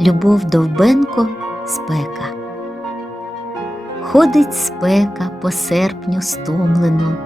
мов довбенко, спека. Ходить спека по серпню стомлено,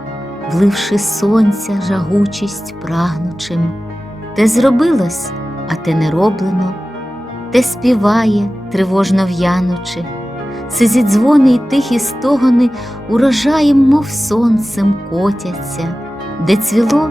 вливши сонця жагучість прагнучим. Те зробилось, а те не роблено, те співає, тривожно в'янучи, це зі дзвони й тихі стогони урожаєм, мов сонцем котяться, де цвіло,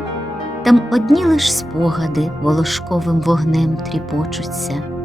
там одні лиш спогади волошковим вогнем тріпочуться.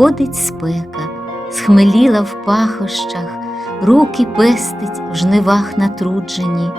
Ходить спека, схмеліла в пахощах, руки пестить в жнивах натруджені,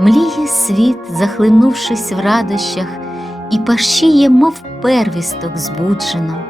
мліє світ, захлинувшись в радощах, і пашіє, мов первісток збуджено.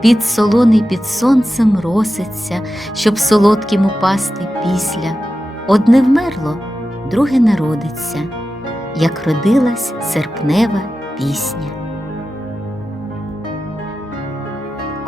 Під солоний під сонцем роситься, щоб солодким упасти після. Одне вмерло, друге народиться, як родилась серпнева пісня.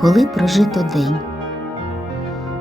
Коли прожито день.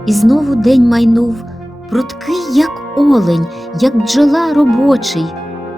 І знову день майнув, прудкий, як олень, як бджола робочий.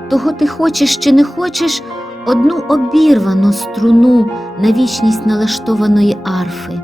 Того ти хочеш чи не хочеш одну обірвану струну на вічність налаштованої арфи.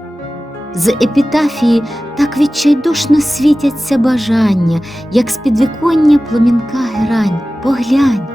З епітафії так відчайдушно світяться бажання, як з підвіконня пломінка герань. Поглянь,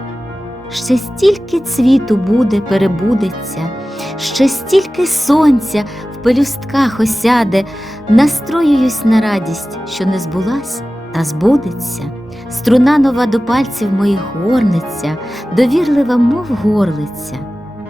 ще стільки цвіту буде, перебудеться, ще стільки сонця в пелюстках осяде, настроююсь на радість, що не збулась, та збудеться. Струна нова до пальців моїх горниться, довірлива, мов горлиця,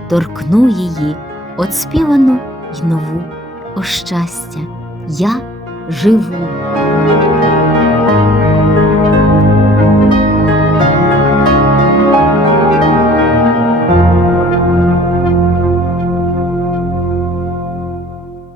торкну її, отспівану й нову, о щастя, я живу.